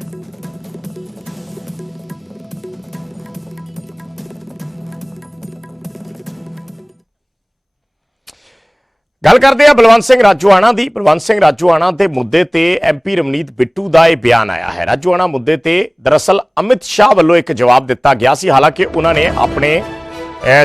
ਗੱਲ ਕਰਦੇ ਆ ਬਲਵੰਤ ਸਿੰਘ ਰਾਜੂਆਣਾ ਦੀ। ਬਲਵੰਤ ਸਿੰਘ ਰਾਜੂਆਣਾ ਦੇ ਮੁੱਦੇ ਤੇ ਐਮਪੀ ਰਮਨੀਤ ਬਿੱਟੂ ਦਾ ਇਹ ਬਿਆਨ ਆਇਆ ਹੈ। ਰਾਜੂਆਣਾ ਮੁੱਦੇ ਤੇ ਦਰਅਸਲ ਅਮਿਤ ਸ਼ਾਹ ਵੱਲੋਂ ਇੱਕ ਜਵਾਬ ਦਿੱਤਾ ਗਿਆ ਸੀ। ਹਾਲਾਂਕਿ ਉਹਨਾਂ ਨੇ ਆਪਣੇ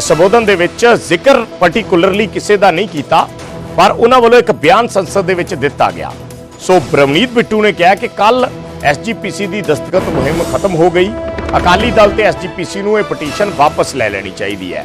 ਸੰਬੋਧਨ ਦੇ ਵਿੱਚ ਜ਼ਿਕਰ ਪਾਰਟਿਕੂਲਰਲੀ ਕਿਸੇ ਦਾ ਨਹੀਂ ਕੀਤਾ। ਪਰ ਉਹਨਾਂ ਵੱਲੋਂ ਇੱਕ ਬਿਆਨ ਸੰਸਦ ਦੇ ਵਿੱਚ ਦਿੱਤਾ ਗਿਆ। ਸੋ ਰਮਨੀਤ ਬਿੱਟੂ ਨੇ ਕਿਹਾ ਕਿ ਕੱਲ ਐਸਜੀਪੀਸੀ ਦੀ ਦਸਤਖਤ ਮੁਹਿੰਮ ਖਤਮ ਹੋ ਗਈ। ਅਕਾਲੀ ਦਲ ਤੇ ਐਸਜੀਪੀਸੀ ਨੂੰ ਇਹ ਪਟੀਸ਼ਨ ਵਾਪਸ ਲੈ ਲੈਣੀ ਚਾਹੀਦੀ ਹੈ।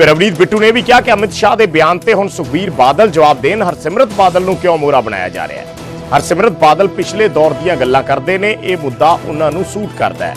ਰਵਨੀਤ ਬਿੱਟੂ ਨੇ ਵੀ ਕਿਹਾ ਕਿ ਅਮਿਤ ਸ਼ਾਹ ਦੇ ਬਿਆਨ ਤੇ ਹੁਣ ਸੁਖਬੀਰ ਬਾਦਲ ਜਵਾਬ ਦੇਣ, ਹਰਸਿਮਰਤ ਬਾਦਲ ਨੂੰ ਕਿਉਂ ਮੋਹਰਾ ਬਣਾਇਆ ਜਾ ਰਿਹਾ ਹੈ? ਹਰਸਿਮਰਤ ਬਾਦਲ ਪਿਛਲੇ ਦੌਰ ਦੀਆਂ ਗੱਲਾਂ ਕਰਦੇ ਨੇ, ਇਹ ਮੁੱਦਾ ਉਹਨਾਂ ਨੂੰ ਸੂਟ ਕਰਦਾ ਹੈ।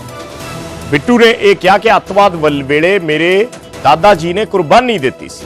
ਬਿੱਟੂ ਨੇ ਇਹ ਕਿਹਾ ਕਿ ਅੱਤਵਾਦ ਵੱਲ ਵੇਲੇ ਮੇਰੇ ਦਾਦਾ ਜੀ ਨੇ ਕੁਰਬਾਨੀ ਦਿੱਤੀ ਸੀ।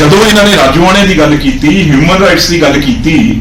ਜਦੋਂ ਇਹਨਾਂ ਨੇ ਰਾਜੂਆਣੇ ਦੀ ਗੱਲ ਕੀਤੀ ਹਿਊਮਨ ਰਾਈਟਸ ਦੀ ਗੱਲ ਕੀਤੀ,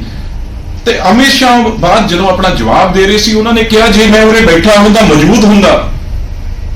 ਤੇ ਅਮਿਤ ਸ਼ਾਹ ਬਾਅਦ ਜਦੋਂ ਆਪਣਾ ਜਵਾਬ ਦੇ ਰਹੇ ਸੀ, ਉਹਨਾਂ ਨੇ ਕਿਹਾ, ਜੇ ਮੈਂ ਉਰੇ ਬੈਠਾ ਹੁੰਦਾ, ਮੌਜੂਦ ਹੁੰਦਾ,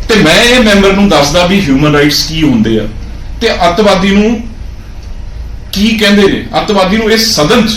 ਤੇ ਮੈਂ ਇਹ ਮੈਂਬਰ ਨੂੰ ਦੱਸਦਾ ਵੀ ਹਿਊਮਨ ਰਾਈਟਸ ਕੀ ਹੁੰਦੇ ਆ। ਤੇ ਅੱਤਵਾਦੀ ਨੂੰ ਕੀ ਕਹਿੰਦੇ ਨੇ? ਅੱਤਵਾਦੀ ਨੂੰ ਇਸ ਸਦਨ 'ਚ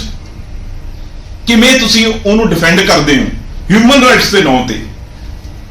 ਕਿਵੇਂ ਤੁਸੀਂ ਉਹਨੂੰ ਡਿਫੈਂਡ ਕਰਦੇ ਹੋ? ਹਿਊਮਨ ਰਾਈਟਸ ਦੇ ਨਾਂ ਤੇ।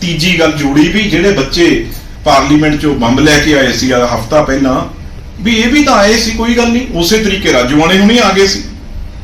ਤੀਜੀ ਗੱਲ ਜੋੜੀ ਵੀ ਜਿਹੜੇ ਬੱਚੇ ਪਾਰਲੀਮੈਂਟ 'ਚੋਂ ਬੰਬ ਲੈ ਕੇ ਆਏ ਸੀ ਆ ਹਫਤਾ ਪਹਿਲਾਂ ਵੀ ਇਹ ਵੀ ਤਾਂ ਆਏ ਸੀ, ਕੋਈ ਗੱਲ ਨਹੀਂ। ਉਸੇ ਤਰੀਕੇ ਰਾਜਵਾਣੇ ਹੁਣੀ ਆ ਗਏ ਸੀ।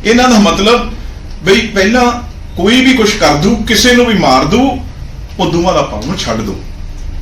ਇਹਨਾਂ ਦਾ ਮਤਲਬ ਬਈ ਪਹਿਲਾਂ ਕੋਈ ਵੀ ਕੁਝ ਕਰ ਦੂ ਕਿਸੇ ਨੂੰ ਵੀ ਮਾਰ ਦੂ ਉਦੋਂ ਬਾਅਦ ਆਪਾਂ ਉਹਨੂੰ ਛੱਡ ਦੋ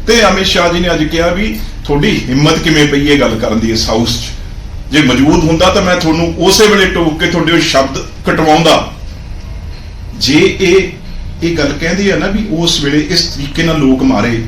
ਤੇ ਅਮਿਤ ਸ਼ਾਹ ਜੀ ਨੇ ਅੱਜ ਕਿਹਾ ਵੀ ਤੁਹਾਡੀ ਹਿੰਮਤ ਕਿਵੇਂ ਪਈ ਇਹ ਗੱਲ ਕਰਨ ਦੀ ਇਸ ਹਾਊਸ 'ਚ? ਜੇ ਮੌਜੂਦ ਹੁੰਦਾ ਤਾਂ ਮੈਂ ਤੁਹਾਨੂੰ ਉਸੇ ਵੇਲੇ ਟੋਕ ਕੇ ਤੁਹਾਡੇ ਉਹ ਸ਼ਬਦ ਕਟਵਾਉਂਦਾ। ਜੇ ਇਹ ਇਹ ਗੱਲ ਕਹਿੰਦੀ ਆ ਨਾ ਵੀ ਉਸ ਵੇਲੇ ਇਸ ਤਰੀਕੇ ਨਾਲ ਲੋਕ ਮਾਰੇ,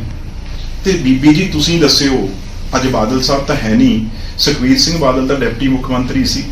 ਤੇ ਬੀਬੀ ਜੀ ਤੁਸੀਂ ਦੱਸਿਓ, ਅੱਜ ਬਾਦਲ ਸਾਹਿਬ ਤਾਂ ਹੈ ਨਹੀਂ। ਸੁਖਵੀਰ ਸਿੰਘ ਬਾਦਲ ਦਾ ਡਿਪਟੀ ਮੁੱਖ ਮੰਤਰੀ ਸੀ।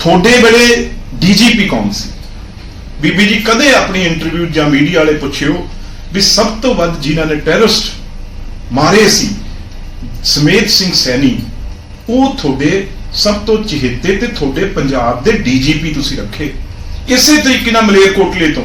ਤੁਹਾਡੇ ਵੇਲੇ ਡੀਜੀਪੀ ਕੌਣ ਸੀ? ਬੀਬੀ ਜੀ, ਕਦੇ ਆਪਣੀ ਇੰਟਰਵਿਊ ਜਾਂ ਮੀਡੀਆ ਵਾਲੇ ਪੁੱਛਿਓ ਵੀ ਸਭ ਤੋਂ ਵੱਧ ਜਿਨ੍ਹਾਂ ਨੇ ਟੈਰਰਿਸਟ ਮਾਰੇ ਸੀ, ਸਮੇਤ ਸਿੰਘ ਸੈਣੀ, ਉਹ ਤੁਹਾਡੇ ਸਭ ਤੋਂ ਚਹੇਤੇ ਤੇ ਤੁਹਾਡੇ ਪੰਜਾਬ ਦੇ ਡੀਜੀਪੀ ਤੁਸੀਂ ਰੱਖੇ। ਇਸੇ ਤਰੀਕੇ ਨਾਲ ਮਲੇਰਕੋਟਲੇ ਤੋਂ,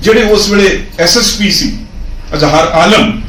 ਜਿਹੜੇ ਉਸ ਵੇਲੇ ਐਸਐਸਪੀ ਸੀ, ਅਜ਼ਹਰ ਆਲਮ,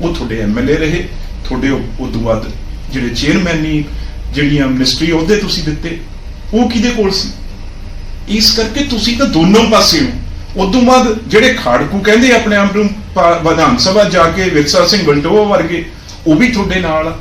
ਉਹ ਤੁਹਾਡੇ ਐਮਐਲਏ ਰਹੇ, ਤੁਹਾਡੇ ਉਹ ਉਦੋਂ ਬਾਅਦ ਜਿਹੜੇ ਚੇਅਰਮੈਨ ਨੇ ਜਿਹੜੀਆਂ ਮਿਨਿਸਟਰੀ ਉਹਦੇ ਤੁਸੀਂ ਦਿੱਤੇ। ਉਹ ਕਿਹਦੇ ਕੋਲ ਸੀ? ਇਸ ਕਰਕੇ ਤੁਸੀਂ ਤਾਂ ਦੋਨੋਂ ਪਾਸੇ ਹੋ। ਉਦੋਂ ਬਾਅਦ ਜਿਹੜੇ ਖਾੜਕੂ ਕਹਿੰਦੇ ਆਪਣੇ ਆਪ ਨੂੰ ਵਿਧਾਨ ਸਭਾ ਜਾ ਕੇ ਵਿਰਸਾ ਸਿੰਘ ਵੰਟੋਆ ਵਰਗੇ ਉਹ ਵੀ ਤੁਹਾਡੇ ਨਾਲ ਆ।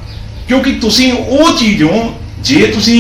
ਕਿਉਂਕਿ ਤੁਸੀਂ ਉਹ ਚੀਜ਼ ਹੋ ਜੇ ਤੁਸੀਂ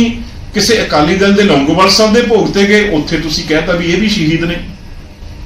ਕਿਸੇ ਅਕਾਲੀ ਦਲ ਦੇ ਲੌਂਗੋਵਾਲ ਸਾਹਿਬ ਦੇ ਭੋਗ ਤੇ ਗਏ ਉੱਥੇ ਤੁਸੀਂ ਕਹਿਤਾ ਵੀ ਇਹ ਵੀ ਸ਼ਹੀਦ ਨੇ।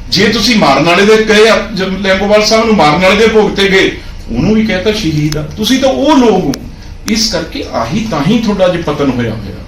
ਜੇ ਤੁਸੀਂ ਮਾਰਨ ਵਾਲੇ ਦੇ ਕਹੇ ਆ, ਜਦ ਲੌਂਗੋਵਾਲ ਸਾਹਿਬ ਨੂੰ ਮਾਰਨ ਵਾਲੇ ਦੇ ਭੋਗ ਤੇ ਗਏ ਉਹਨੂੰ ਵੀ ਕਹਿਤਾ ਸ਼ਹੀਦ ਆ। ਤੁਸੀਂ ਤਾਂ ਉਹ ਲੋਕ ਹੋ। ਇਸ ਕਰਕੇ ਆਹੀ ਤਾਂ ਹੀ ਤੁਹਾਡਾ ਅੱਜ ਪਤਨ ਹੋਇਆ ਹੋਇਆ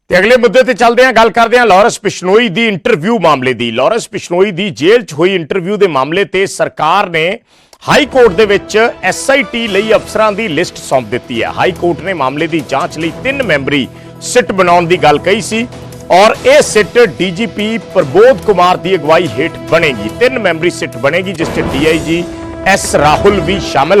ਤੇ ਅਗਲੇ ਮੁੱਦੇ ਤੇ ਚੱਲਦੇ ਹਾਂ, ਗੱਲ ਕਰਦੇ ਹਾਂ ਲਾਰੈਂਸ ਬਿਸ਼ਨੋਈ ਦੀ ਇੰਟਰਵਿਊ ਮਾਮਲੇ ਦੀ। ਲਾਰੈਂਸ ਬਿਸ਼ਨੋਈ ਦੀ ਜੇਲ੍ਹ 'ਚ ਹੋਈ ਇੰਟਰਵਿਊ ਦੇ ਮਾਮਲੇ ਤੇ ਸਰਕਾਰ ਨੇ ਹਾਈ ਕੋਰਟ ਦੇ ਵਿੱਚ ਐਸਆਈਟੀ ਲਈ ਅਫਸਰਾਂ ਦੀ ਲਿਸਟ ਸੌਂਪ ਦਿੱਤੀ ਹੈ। ਹਾਈ ਕੋਰਟ ਨੇ ਮਾਮਲੇ ਦੀ ਜਾਂਚ ਲਈ ਤਿੰਨ ਮੈਂਬਰੀ ਸਿੱਟ ਬਣਾਉਣ ਦੀ ਗੱਲ ਕਹੀ ਸੀ ਔਰ ਇਹ ਸਿੱਟ ਡੀਜੀਪੀ ਪ੍ਰਬੋਧ ਕੁਮਾਰ ਦੀ ਅਗਵਾਈ ਹੇਠ ਬਣੇਗੀ। ਤਿੰਨ ਮੈਂਬਰੀ ਸਿੱਟ ਬਣੇਗੀ, ਜਿਸ 'ਚ ਡੀਆਈਜੀ ਐਸ ਰਾਹੁਲ ਵੀ ਸ਼ਾਮਲ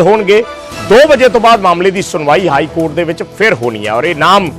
ਹੋਣਗੇ। 2 ਵਜੇ ਤੋਂ ਬਾਅਦ ਮਾਮਲੇ ਦੀ ਸੁਣਵਾਈ ਹਾਈ ਕੋਰਟ ਦੇ ਵਿੱਚ ਫਿਰ ਹੋਣੀ ਹੈ ਔਰ ਇਹ ਨਾਮ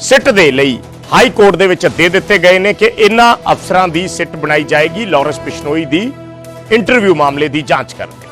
ਸਿੱਟ ਦੇ ਲਈ ਹਾਈ ਕੋਰਟ ਦੇ ਵਿੱਚ ਦੇ ਦਿੱਤੇ ਗਏ ਨੇ ਕਿ ਇਹਨਾਂ ਅਫਸਰਾਂ ਦੀ ਸਿੱਟ ਬਣਾਈ ਜਾਏਗੀ। ਲਾਰੈਂਸ ਬਿਸ਼ਨੋਈ ਦੀ ਇੰਟਰਵਿਊ ਮਾਮਲੇ ਦੀ ਜਾਂਚ ਕਰਕੇ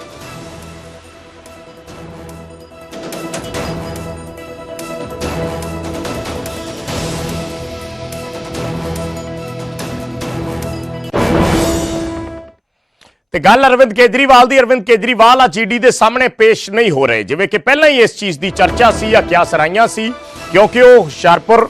ਤੇ ਗੱਲ ਅਰਵਿੰਦ ਕੇਜਰੀਵਾਲ ਦੀ। ਅਰਵਿੰਦ ਕੇਜਰੀਵਾਲ ਅੱਜ ਈਡੀ ਦੇ ਸਾਹਮਣੇ ਪੇਸ਼ ਨਹੀਂ ਹੋ ਰਹੇ। ਜਿਵੇਂ ਕਿ ਪਹਿਲਾਂ ਹੀ ਇਸ ਚੀਜ਼ ਦੀ ਚਰਚਾ ਸੀ ਜਾਂ ਕਿਆ ਸਰਾਈਆਂ ਸੀ, ਕਿਉਂਕਿ ਉਹ ਹੁਸ਼ਿਆਰਪੁਰ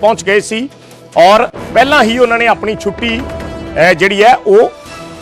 ਪਹੁੰਚ ਗਏ ਸੀ। ਔਰ ਪਹਿਲਾਂ ਹੀ ਉਹਨਾਂ ਨੇ ਆਪਣੀ ਛੁੱਟੀ ਜਿਹੜੀ ਹੈ, ਉਹ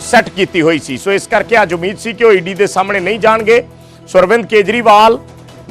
ਸੈੱਟ ਕੀਤੀ ਹੋਈ ਸੀ। ਸੋ ਇਸ ਕਰਕੇ ਅੱਜ ਉਮੀਦ ਸੀ ਕਿ ਉਹ ਈਡੀ ਦੇ ਸਾਹਮਣੇ ਨਹੀਂ ਜਾਣਗੇ। ਸੋ ਅਰਵਿੰਦ ਕੇਜਰੀਵਾਲ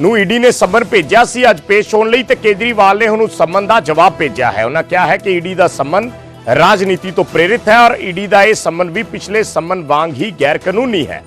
ਨੂੰ ਈਡੀ ਨੇ ਸੰਮਨ ਭੇਜਿਆ ਸੀ। ਅੱਜ ਪੇਸ਼ ਹੋਣ ਲਈ ਤੇ ਕੇਜਰੀਵਾਲ ਨੇ ਹੁਣ ਉਸ ਸੰਮਨ ਦਾ ਜਵਾਬ ਭੇਜਿਆ ਹੈ। ਉਹਨਾਂ ਕਿਹਾ ਹੈ ਕਿ ਈਡੀ ਦਾ ਸੰਮਨ ਰਾਜਨੀਤੀ ਤੋਂ ਪ੍ਰੇਰਿਤ ਹੈ ਔਰ ਈਡੀ ਦਾ ਇਹ ਸੰਮਨ ਵੀ ਪਿਛਲੇ ਸੰਮਨ ਵਾਂਗ ਹੀ ਗੈਰ ਕਾਨੂੰਨੀ ਹੈ।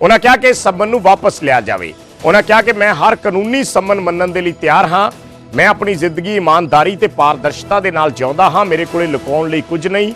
ਉਹਨਾਂ ਕਿਹਾ ਕਿ ਇਸ ਸੰਮਨ ਨੂੰ ਵਾਪਸ ਲਿਆ ਜਾਵੇ। ਉਹਨਾਂ ਕਿਹਾ ਕਿ ਮੈਂ ਹਰ ਕਾਨੂੰਨੀ ਸੰਮਨ ਮੰਨਣ ਦੇ ਲਈ ਤਿਆਰ ਹਾਂ। ਮੈਂ ਆਪਣੀ ਜ਼ਿੰਦਗੀ ਇਮਾਨਦਾਰੀ ਤੇ ਪਾਰਦਰਸ਼ਤਾ ਦੇ ਨਾਲ ਜਿਉਂਦਾ ਹਾਂ। ਮੇਰੇ ਕੋਲੇ ਲੁਕਾਉਣ ਲਈ ਕੁਝ ਨਹੀਂ।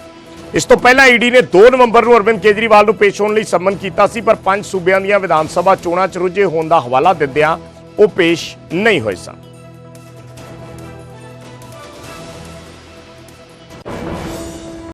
ਇਸ ਤੋਂ ਪਹਿਲਾਂ ਈਡੀ ਨੇ 2 ਨਵੰਬਰ ਨੂੰ ਅਰਵਿੰਦ ਕੇਜਰੀਵਾਲ ਨੂੰ ਪੇਸ਼ ਹੋਣ ਲਈ ਸੰਮਨ ਕੀਤਾ ਸੀ, ਪਰ ਪੰਜ ਸੂਬਿਆਂ ਦੀਆਂ ਵਿਧਾਨ ਸਭਾ ਚੋਣਾਂ 'ਚ ਰੁੱਝੇ ਹੋਣ ਦਾ ਹਵਾਲਾ ਦਿੰਦਿਆਂ ਉਹ ਪੇਸ਼ ਨਹੀਂ ਹੋਏ ਸਨ।